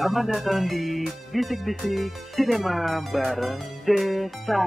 Selamat datang di Bisik-Bisik Sinema bareng Desa.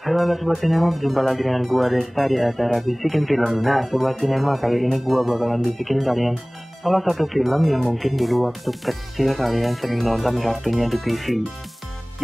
Halo halo Sobat Sinema, berjumpa lagi dengan gua Desta di acara Bisikin Film. Nah, Sobat Sinema, kali ini gua bakalan bisikin kalian salah satu film yang mungkin dulu waktu kecil kalian sering nonton kartunya di TV.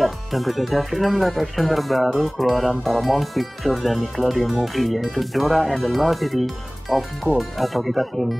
Ya, tentu saja film live action terbaru keluaran Paramount Pictures dan Nickelodeon Movie yaitu Dora and the Lost City of Gold atau kita sering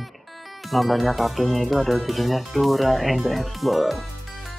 nontonnya kartunya itu adalah judulnya Dora and the Explorer.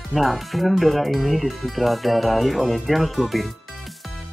Nah, film Dora ini disutradarai oleh James Bobin.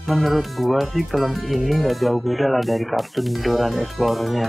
Menurut gua sih film ini nggak jauh beda lah dari kartun Dora and Explorer-nya.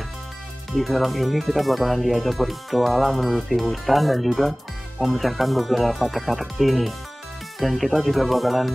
Di film ini kita bakalan diajak berpetualang menelusuri hutan dan juga memecahkan beberapa teka-teki nih dan kita juga bakalan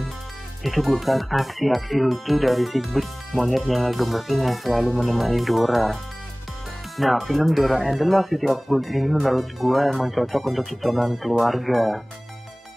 disuguhkan aksi-aksi lucu dari si Bud monyet yang gemesin yang selalu menemani Dora. Nah, film Dora and the Lost City of Gold ini menurut gua emang cocok untuk tontonan keluarga.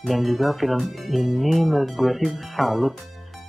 Dan juga film ini menurut gua sih salut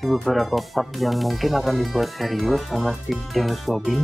di beberapa part yang mungkin akan dibuat serius sama si James Bobin.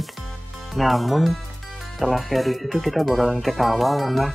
Namun setelah series itu kita bakalan ketawa karena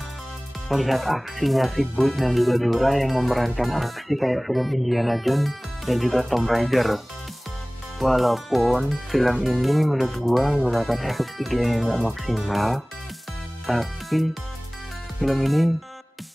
melihat aksinya si Bud dan juga Dora yang memerankan aksi kayak film Indiana Jones dan juga Tomb Raider. Walaupun film ini menurut gua menggunakan efek 3 yang nggak maksimal, tapi film ini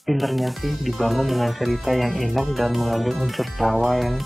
pinternya sih dibangun dengan cerita yang enak dan mengandung unsur tawa yang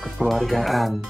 kekeluargaan.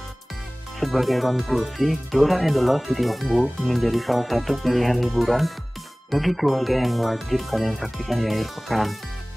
Sebagai konklusi, Dora and the Lost City of Gold menjadi salah satu pilihan hiburan bagi keluarga yang wajib kalian saksikan di akhir pekan.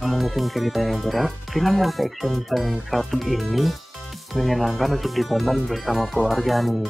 Mengusung cerita yang berat, film live action yang satu ini menyenangkan untuk ditonton bersama keluarga nih.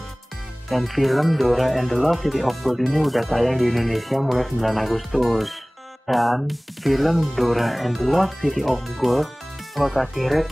Dan film Dora and the Lost City of Gold ini udah tayang di Indonesia mulai 9 Agustus. Dan film Dora and the Lost City of Gold lokasi rate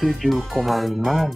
7,5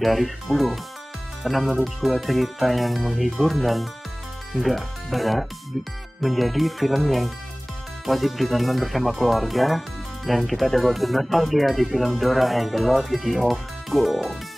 dari 10. Karena menurut gua cerita yang menghibur dan nggak berat menjadi film yang wajib ditonton bersama keluarga dan kita dapat bernostalgia di film Dora and the Lost City of Gold.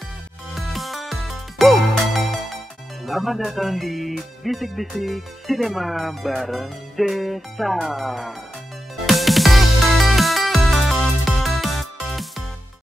Selamat datang di Bisik-Bisik Cinema bareng Desa.